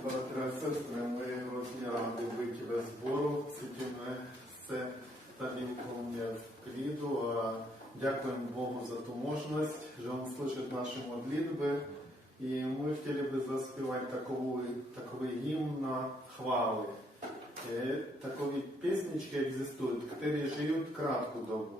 Браття і сестри, ми родні раді бути ve збору. Цитíme se tady вполне в клиду. А Дякуем Богу за ту можность, что Он слышит наши молитвы. И мы хотели бы заспевать таковой, таковый гимн на хвалы. Э, Такові песнички экзистуют, которые живут краткую добу.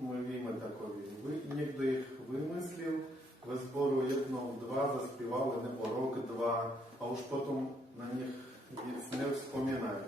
Ми віми такові. Ви ніхто їх вимислив, ви збору одного-два заспівали, не рок-два, а уж потім на них не вспоминали.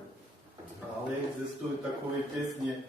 Але екзистують такі пісні,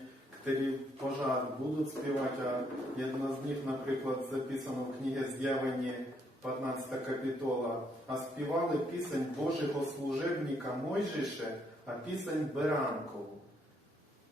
які пожар будуть співати, а одна з них, наприклад, записана в книгі З'явлення 15 капітола, а співали пісень Божого служебника Мойжише, а пісень Беранкову.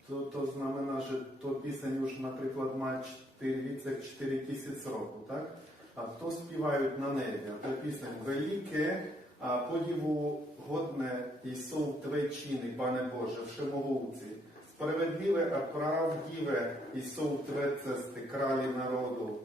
То, то знамена, що то пісень уж, наприклад, має 4, 4 тисяч років, так? А то співають на небі. А та пісень велике, а подіву годне і сов Тве чини, пане Боже, всемогутці. Справедливе, а правдиве і сов Тве цести, кралі народу.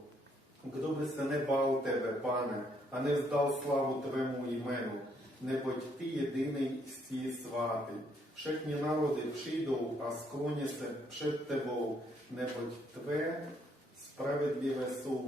Хто би се не бав тебе, пане, а не здав славу Твему імену, небудь ти єдиний стій святий. Wszechni narody przyjdą, a skłonię się przed Tebą, neboć Twe sprawiedliwe sądy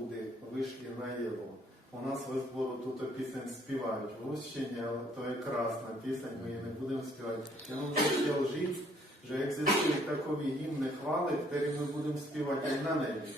wyszli na Jego. У нас в збору тут пісень співають в Рущині, але то є красна пісень, ми її не будемо співати. Я вам хотів жити, що екзистують такові гімни хвали, які ми будемо співати і на небі.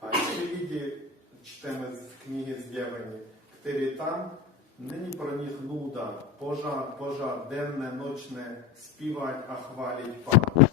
А ще віді читаємо з книги З'явлення, які там Нині про них нуда, пожар, пожар, денне, ночне, співать, а хвалить Пана.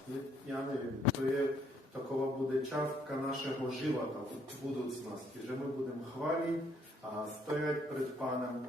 Я не вірю. Такова буде частка нашого живота в будучності, що ми будемо хвалити, а стоять перед Паном,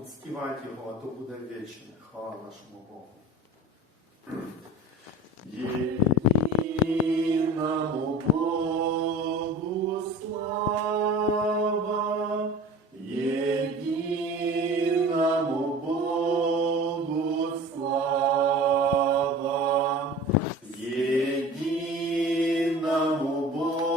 уцтівати Його, а то буде вічне. Хвала нашому Богу.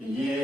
Yeah.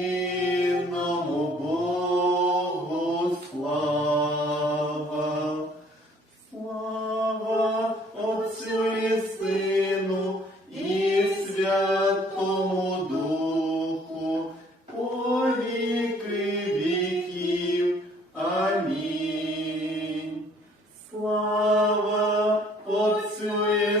Отцю і